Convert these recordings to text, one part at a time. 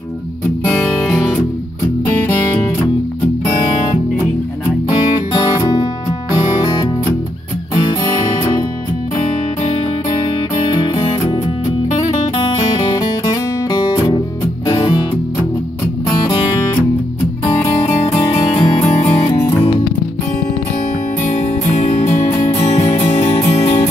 You.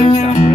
Yeah.